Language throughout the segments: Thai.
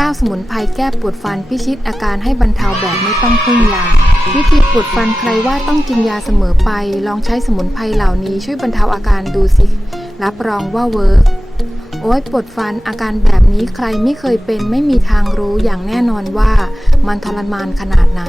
9 สมุนไพรแก้ปวดฟันพิชิตอาการให้บรรเทาแบบไม่ต้องพึ่งยา วิธีปวดฟันใครว่าต้องกินยาเสมอไป ลองใช้สมุนไพรเหล่านี้ช่วยบรรเทาอาการดูสิ รับรองว่าเวิร์ก โอ้ยปวดฟันอาการแบบนี้ใครไม่เคยเป็นไม่มีทางรู้อย่างแน่นอนว่ามันทรมานขนาดไหน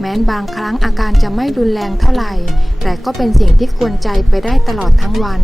แม้นบางครั้งอาการจะไม่รุนแรงเท่าไหร่ แต่ก็เป็นสิ่งที่ควรใจไปได้ตลอดทั้งวัน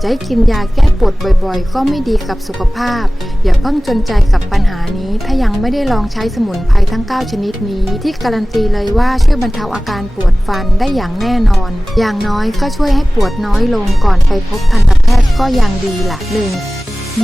จะให้กินยาแก้ปวดบ่อยๆ ก็ไม่ดีกับสุขภาพ อย่าเพิ่งจนใจกับปัญหานี้ ถ้ายังไม่ได้ลองใช้สมุนไพรทั้ง 9 ชนิดนี้ ที่การันตีเลยว่าช่วยบรรเทาอาการปวดฟันได้อย่างแน่นอน อย่างน้อยก็ช่วยให้ปวดน้อยลงก่อนไปพบทันตแพทย์ก็ยังดีละหนึ่ง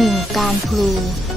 1. การพลู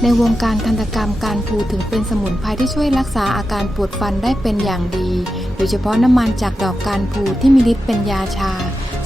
ในวงการทันตกรรมการพลูถึงเป็นสมุนไพรที่ช่วยรักษาอาการปวดฟันได้เป็นอย่างดี โดยเฉพาะน้ำมันจากดอกการพลูที่มีฤทธิ์เป็นยาชา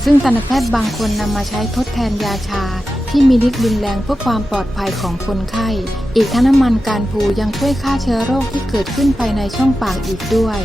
ซึ่งทันตแพทย์บางคนนำมาใช้ทดแทนยาชา ที่มีฤทธิ์รุนแรงเพื่อความปลอดภัยของคนไข้ อีกทั้งน้ำมันการพูยังช่วยฆ่าเชื้อโรคที่เกิดขึ้นภายในช่องปากอีกด้วย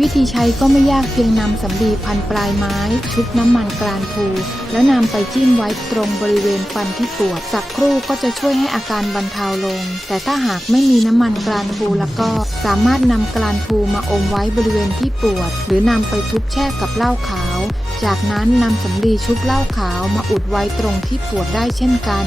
วิธีใช้ก็ไม่ยากเพียงนำสำลีพันปลายไม้ ชุบน้ำมันกรานพูแล้วนำไปจิ้มไว้ตรงบริเวณฟันที่ปวดสักครู่ก็จะช่วยให้อาการบรรเทาลง แต่ถ้าหากไม่มีน้ำมันกรานพูแล้วก็สามารถนำกรานพูมาอมไว้บริเวณที่ปวด หรือนำไปทุบแช่กับเหล้าขาว จากนั้นนำสำลีชุบเหล้าขาวมาอุดไว้ตรงที่ปวดได้เช่นกัน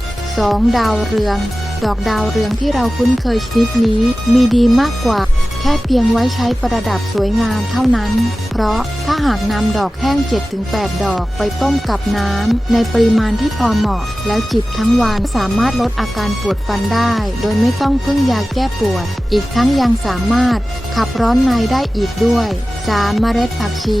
2. ดาวเรือง ดอกดาวเรืองที่เราคุ้นเคยชนิดนี้มีดีมากกว่า แค่เพียงไว้ใช้ประดับสวยงามเท่านั้น เพราะถ้าหากนำดอกแห้ง 7-8 ดอกไปต้มกับน้ำในปริมาณที่พอเหมาะ แล้วจิบทั้งวันสามารถลดอาการปวดฟันได้ โดยไม่ต้องพึ่งยาแก้ปวด อีกทั้งยังสามารถขับร้อนในได้อีกด้วย 3. เมล็ดผักชี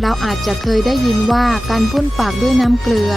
เราอาจจะเคยได้ยินว่าการพุ่นปากด้วยน้ำเกลือ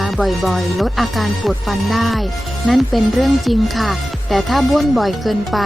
บ่อยๆ ลดอาการปวดฟันได้ นั่นเป็นเรื่องจริงค่ะ แต่ถ้าบ้วนบ่อยเกินไป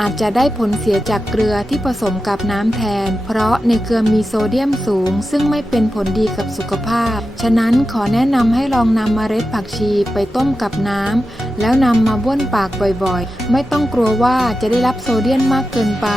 อาจจะได้ผลเสียจากเกลือที่ผสมกับน้ำแทน เพราะในเกลือมีโซเดียมสูง ซึ่งไม่เป็นผลดีกับสุขภาพ ฉะนั้นขอแนะนำให้ลองนำเมล็ดผักชีไปต้มกับน้ำแล้วนำมาบ้วนปากบ่อยๆ ไม่ต้องกลัวว่าจะได้รับโซเดียมมากเกินไป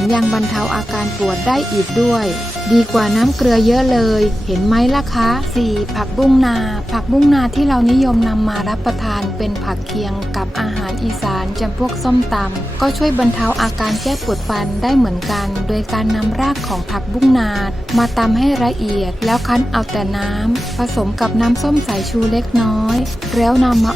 มยังบรรเทาอาการปวดได้อีกด้วย ดีกว่าน้ำเกลือเยอะเลย เห็นไหมล่ะคะ 4. ผักบุ้งนา ผักบุ้งนาที่เรานิยมนำมารับประทานเป็นผักเคียงกับอาหารอีสานจำพวกส้มตำก็ช่วยบรรเทาอาการแก้ปวดฟันได้เหมือนกัน โดยการนำรากของผักบุ้งนา มาตำให้ละเอียด แล้วคั้นเอาแต่น้ำผสมกับน้ำส้มสายชูเล็กน้อย แล้วนำมา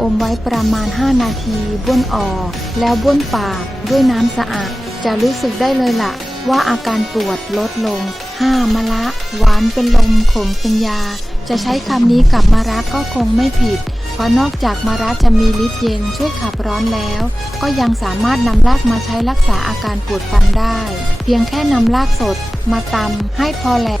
อมไว้ประมาณ 5 นาทีบ้วนออก แล้วบ้วนปากด้วยน้ำสะอาด จะรู้สึกได้เลยล่ะ ว่าอาการปวดลดลง 5. มะละ หวานเป็นลมขมเป็นยา จะใช้คำนี้กับมะระก็คงไม่ผิด เพราะนอกจากมะระจะมีฤทธิ์เย็นช่วยขับร้อนแล้ว ก็ยังสามารถนำรากมาใช้รักษาอาการปวดฟันได้ เพียงแค่นำรากสด มาตำให้พอแล้ว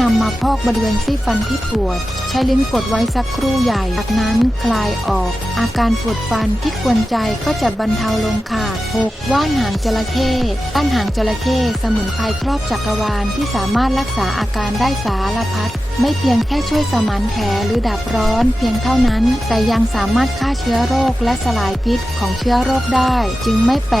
นำมาพอกบริเวณซี่ฟันที่ปวด ช้ลิ้นกดไว้สักครู่ใหญ่ จากนั้นคลายออก อาการปวดฟันที่กวนใจก็จะบรรเทาลงค่ะ 6. ว่านหางจระเข้ว่านหางจระเข้สมุนไพรครอบจักรวาลที่สามารถรักษาอาการได้สารพัดไม่เพียงแค่ช่วยสมานแผลหรือดับร้อนเพียงเท่านั้น แต่ยังสามารถฆ่าเชื้อโรคและสลายพิษของเชื้อโรคได้ จึงไม่แปล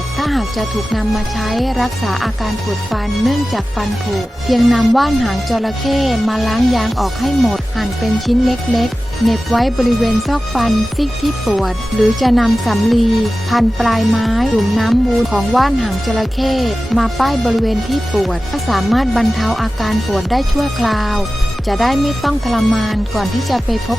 กถ้าหากจะถูกนำมาใช้รักษาอาการปวดฟันเนื่องจากฟันผุเพียงนำว่านหางจระเข้มาล้างยางออกให้หมดหั่นเป็นชิ้นเล็กๆเหน็บไว้บริเวณซอกฟันซิกที่ปวด หรือจะนำสำลี พันปลายไม้หลุมน้ำบูนของว่านหางจระเข้มาป้ายบริเวณที่ปวด ก็สามารถบรรเทาอาการปวดได้ชั่วคราว จะได้ไม่ต้องทรมานก่อนที่จะไปพบ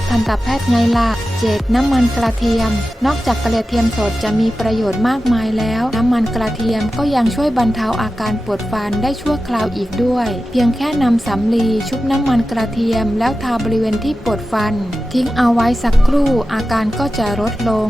ทันตแพทย์ไงล่ะ 7. น้ำมันกระเทียม นอกจากกระเทียมสดจะมีประโยชน์มากมายแล้ว น้ำมันกระเทียมก็ยังช่วยบรรเทาอาการปวดฟันได้ชั่วคราวอีกด้วย เพียงแค่นำสำลีชุบน้ำมันกระเทียม แล้วทาบริเวณที่ปวดฟัน ทิ้งเอาไว้สักครู่อาการก็จะลดลง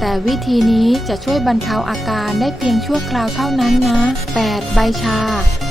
แต่วิธีนี้จะช่วยบรรเทาอาการได้เพียงชั่วคราวเท่านั้นนะ 8. ใบชา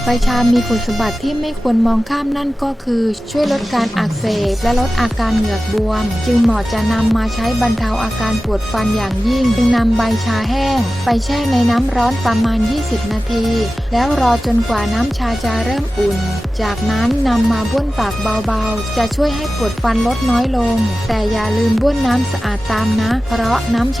ใบชามีคุณสมบัติที่ไม่ควรมองข้ามนั่นก็คือ ช่วยลดการอักเสบ และลดอาการเหงือกบวม จึงเหมาะจะนำมาใช้บรรเทาอาการปวดฟันอย่างยิ่ง จึงนำใบชาแห้ง ไปแช่ในน้ำร้อนประมาณ 20 นาที แล้วรอจนกว่าน้ำชาจะเริ่มอุ่น จากนั้นนำมาบ้วนปากเบาๆ จะช่วยให้ปวดฟันลดน้อยลง แต่อย่าลืมบ้วนน้ำสะอาดตามนะ เพราะน้ำช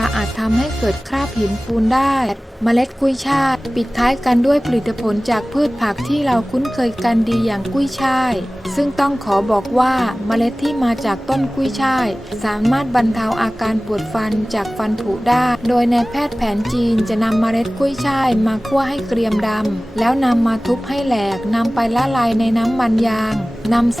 าอาจทำให้เกิดคราบหินปูนได้ เมล็ดกุ้ยช่ายปิดท้ายกันด้วยผลิตผลจากพืชผักผักที่เราคุ้นเคยกันดีอย่างกุ้ยช่าย ซึ่งต้องขอบอกว่าเมล็ดที่มาจากต้นกุ้ยช่าย สามารถบรรเทาอาการปวดฟันจากฟันผุได้ โดยในแพทย์แผนจีนจะนำเมล็ดกุ้ยช่ายมาคั่วให้เกรียมดำแล้วนำมาทุบให้แหลกนำไปละลายในน้ำมันยางนำส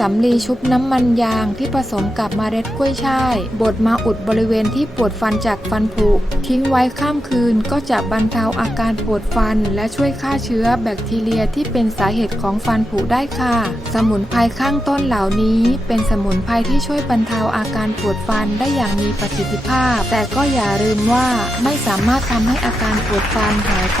ำลีชุบน้ำมันยางที่ผสมกับเมล็ดกุ้วยช่ายบดมาอุดบริเวณที่ปวดฟันจากฟันผุ ทิ้งไว้ข้ามคืนก็จะบรรเทาอาการปวดฟัน และช่วยฆ่าเชื้อแบคทีเรียที่เป็นเป็นสาเหตุของฟันผุได้ค่ะ สมุนไพรข้างต้นเหล่านี้เป็นสมุนไพรที่ช่วยบรรเทาอาการปวดฟันได้อย่างมีประสิทธิภาพ แต่ก็อย่าลืมว่าไม่สามารถทำให้อาการปวดฟันหายไป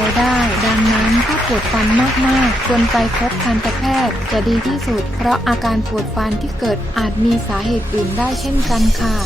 ได้ ดังนั้นถ้าปวดฟันมากๆ ควรไปพบทันตแพทย์ จะดีที่สุด เพราะอาการปวดฟันที่เกิดอาจมีสาเหตุอื่นได้เช่นกันค่ะ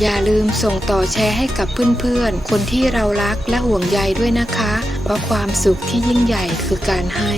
อย่าลืมส่งต่อแชร์ให้กับเพื่อนๆ คนที่เรารักและห่วงใยด้วยนะคะ เพราะความสุขที่ยิ่งใหญ่คือการให้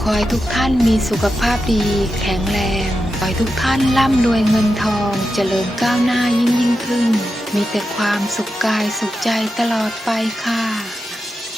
ขอให้ทุกท่านมีสุขภาพดี แข็งแรง ขอให้ทุกท่านร่ำรวยเงินทอง เจริญก้าวหน้ายิ่งยิ่งขึ้น มีแต่ความสุขกายสุขใจตลอดไปค่ะ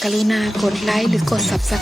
กรุณากดไลค์หรือกด subscribe